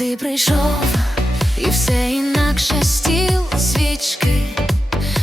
ти прийшов, і все інакше стіл, свічки,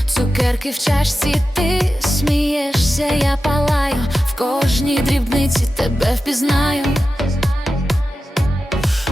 цукерки в чашці, ти смієшся, я палаю, в кожній дрібниці тебе впізнаю.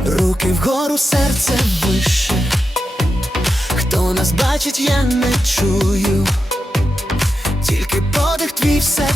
Руки вгору, серце вище. Хто нас бачить, я не чую. Тільки подих твій все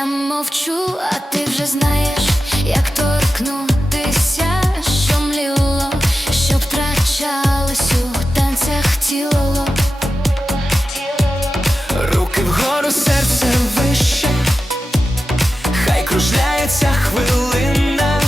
я мовчу, а ти вже знаєш, як торкнутися, що мліло, що втрачалось у танцях тіло. Руки вгору, серце вище, хай кружляється хвилина.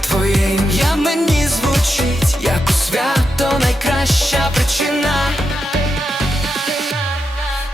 Твоє ім'я мені звучить, як у свято найкраща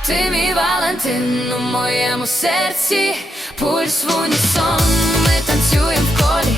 Ти мій Валентин у моєму серці, пульс в унісон, ми танцюємо в колі,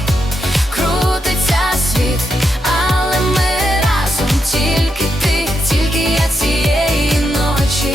крутиться світ, але ми разом. Тільки ти, тільки я цієї ночі.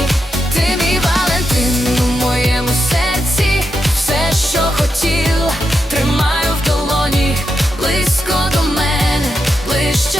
Ти мій Валентин у моєму серці, все, що хотіла, тримаю в долоні, близько до мене, ближче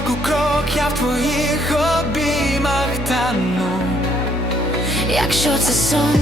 крок у крок, я в твоїх обіймах тану. Якщо це сон,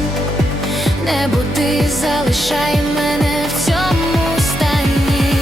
не буди, залишай мене в цьому стані.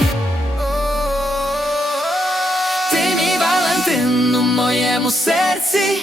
Ти мій Валентин у моєму серці.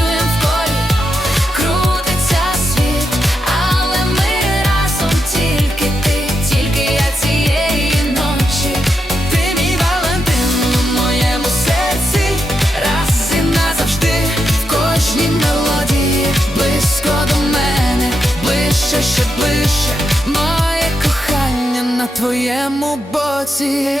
твоєму боці.